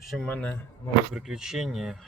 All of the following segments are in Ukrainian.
общем, в мене нове приключення.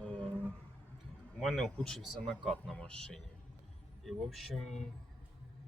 Е, У мене ухудшився накат на машині. І, в общем,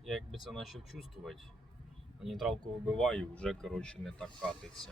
я якби це почав чувствувати. Нейтралку вибиваю, вже коротше не так катиться.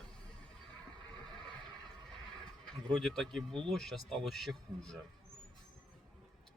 Вроді так і було, зараз стало ще хуже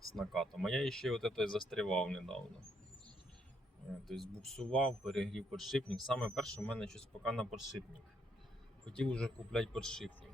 з накатом. А я ще от це застрівав недавно. Е, Тобто буксував, перегрів подшипник. Саме перше в мене щось поки на подшипник. Хотів уже купляти подшипник.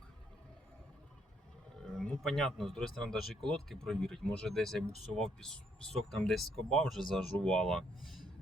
Е, Ну, понятно, з другої сторони, навіть і колодки провірити. Може десь я буксував пісок, там десь скоба вже зажувала.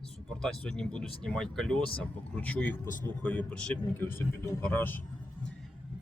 Супорта сьогодні буду знімати колеса, покручу їх, послухаю подшипники, все піду в гараж.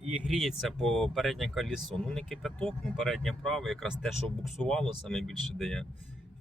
І гріється по переднє колесо. Ну не кипяток, ну переднє праве, якраз те, що буксувало, саме більше, де я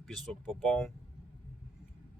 в пісок попав.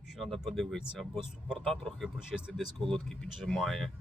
Що треба подивитися. Або супорта трохи прочистити, десь колодки піджимає.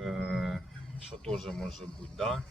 Е, що теж може бути, да?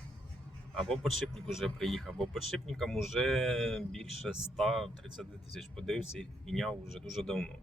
Або подшипник вже приїхав, бо подшипникам вже більше 130 тисяч. Подивився, їх міняв вже дуже давно.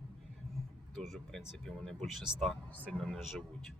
Теж, в принципі, вони більше 100 сильно не живуть.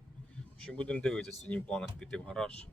Що будемо дивитися сьогодні в планах піти в гараж,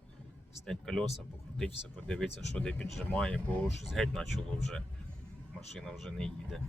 зняти колеса, покрутити все, подивитися, що де піджимає, бо щось геть почало вже. Машина вже не їде.